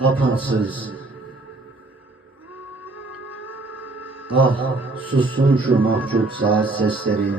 apansız. Ah sussun şu mahcup saat sesleri.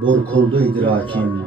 Burkuldu idrakim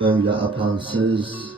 öyle apansız.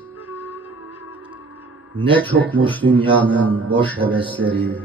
Ne çokmuş dünyanın boş hevesleri.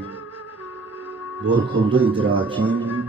Burkuldu idrakim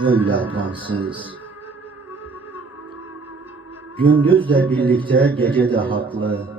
öyle apansız. Gündüz de birlikte gece de haklı.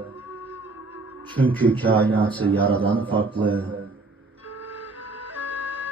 Çünkü kainatı yaradan farklı.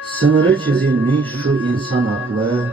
Sınırı çizilmiş şu insan aklı.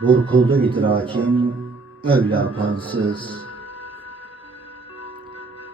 Burkuldu idrakim öyle apansız.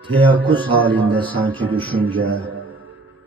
Teyakkuz halinde sanki düşünce.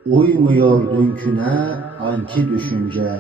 Uymuyor dünküne anki düşünce.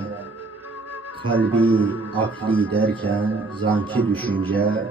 Kalbi akli derken zanki düşünce.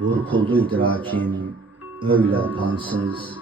Burkuldu idrakim öyle pansız.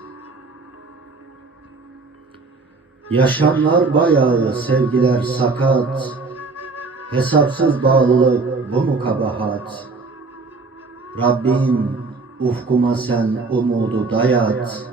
Yaşamlar bayağı sevgiler sakat. Hesapsız bağlılık bu mu kabahat? Rabbim ufkuma sen umudu dayat.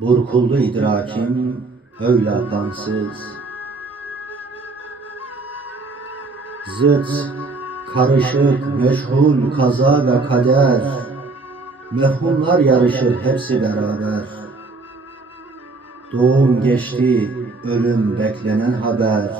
Burkuldu idrakim öyle pansız. Zıt, karışık, meşhul, kaza ve kader. Mefhumlar yarışır hepsi beraber. Doğum geçti, ölüm beklenen haber.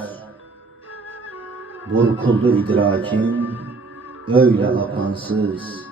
Burkuldu idrakim, öyle apansız.